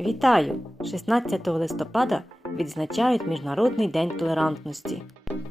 Вітаю! 16 листопада відзначають Міжнародний день толерантності.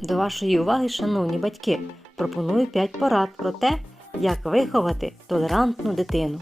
До вашої уваги, шановні батьки, пропоную 5 порад про те, як виховати толерантну дитину.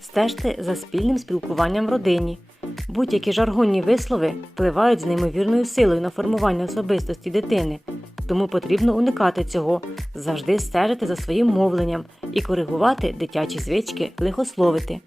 Стежте за спільним спілкуванням в родині. Будь-які жаргонні вислови впливають з неймовірною силою на формування особистості дитини, тому потрібно уникати цього, завжди стежити за своїм мовленням і коригувати дитячі звички лихословити.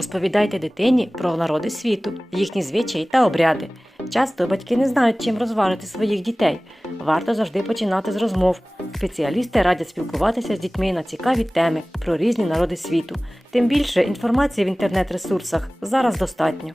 Розповідайте дитині про народи світу, їхні звичаї та обряди. Часто батьки не знають, чим розважити своїх дітей. Варто завжди починати з розмов. Спеціалісти радять спілкуватися з дітьми на цікаві теми про різні народи світу. Тим більше інформації в інтернет-ресурсах зараз достатньо.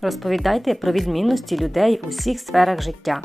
Розповідайте про відмінності людей у всіх сферах життя.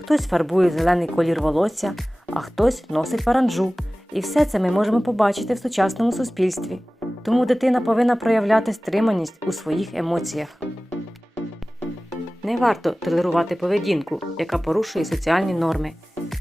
Хтось фарбує зелений колір волосся, а хтось носить паранджу. І все це ми можемо побачити в сучасному суспільстві. Тому дитина повинна проявляти стриманість у своїх емоціях. Не варто толерувати поведінку, яка порушує соціальні норми.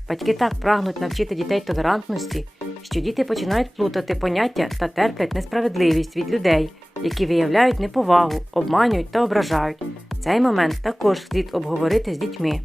Батьки так прагнуть навчити дітей толерантності, що діти починають плутати поняття та терплять несправедливість від людей, які виявляють неповагу, обманюють та ображають. Цей момент також слід обговорити з дітьми.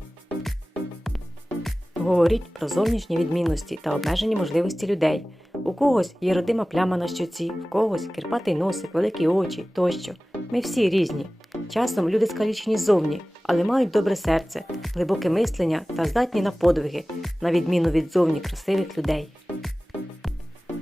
Говоріть про зовнішні відмінності та обмежені можливості людей. У когось є родима пляма на щоці, в когось кирпатий носик, великі очі тощо. Ми всі різні. Часом люди скалічені ззовні, але мають добре серце, глибоке мислення та здатні на подвиги, на відміну від зовні красивих людей.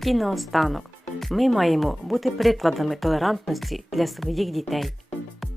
І наостанок, ми маємо бути прикладами толерантності для своїх дітей.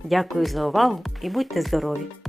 Дякую за увагу і будьте здорові!